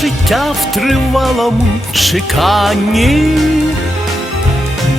Життя в тривалому чеканні,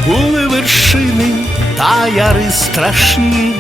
були вершини та яри страшні,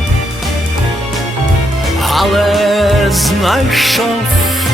але знайшов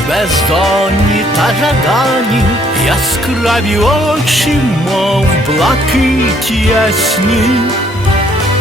бездонні та жадані, яскраві очі, мов блакить ясні,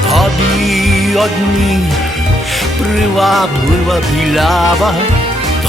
тобі одні приваблива білява,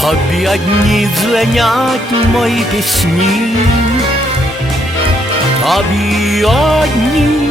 тобі одні дзвенять мої пісні, тобі одні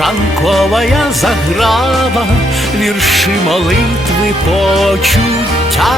ранкова заграва, вірші молитви почуття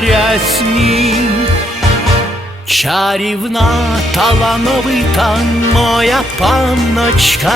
рясні. Чарівна талановита моя панночка,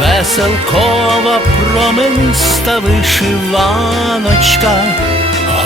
веселкова промениста вишиваночка,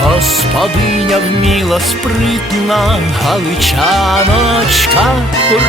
господиня вміла спритна галичаночка,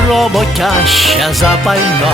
роботяща запальна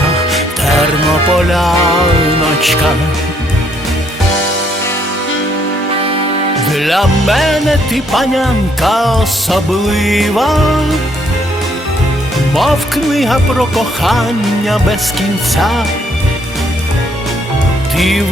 тернополяночка. Для мене ти панянка особлива, мов книга про кохання без кінця, ти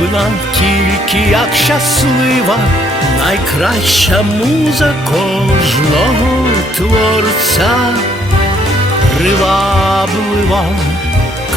волелюбна, тільки як щаслива, найкраща муза кожного творця, приваблива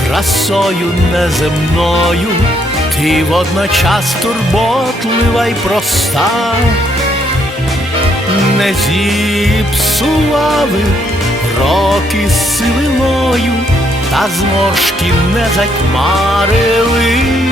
красою неземною, ти водночас турботлива й проста, не зіпсували роки сивиною, та зморшки не затьмарили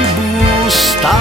буста.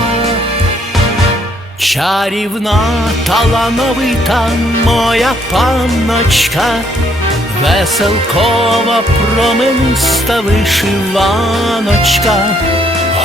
Чарівна талановита моя панночка, веселкова промениста вишиваночка,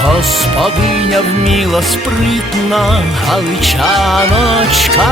господиня вміла спритна галичаночка,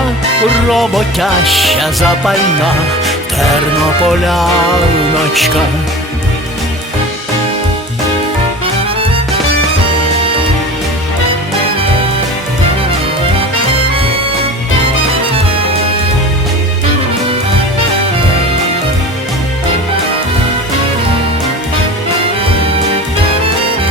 роботяща запальна тернополяночка.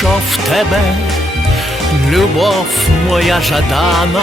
Знайшов тебе, любов моя жадана,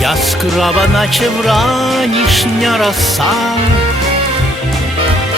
яскрава, наче вранішня роса,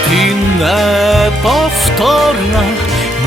ти неповторна,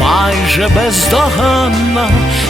майже бездоганна,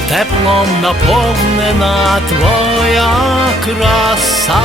теплом наповнена твоя краса.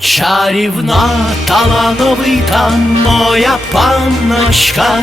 Чарівна талановита моя панночка,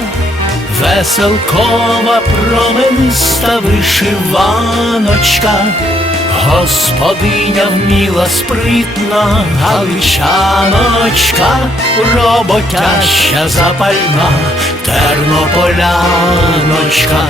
веселкова промениста вишиваночка, господиня вміла спритна галичаночка, роботяща запальна тернополяночка,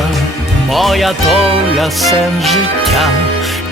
моя доля сен життя,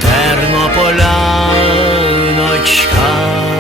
тернополяночка.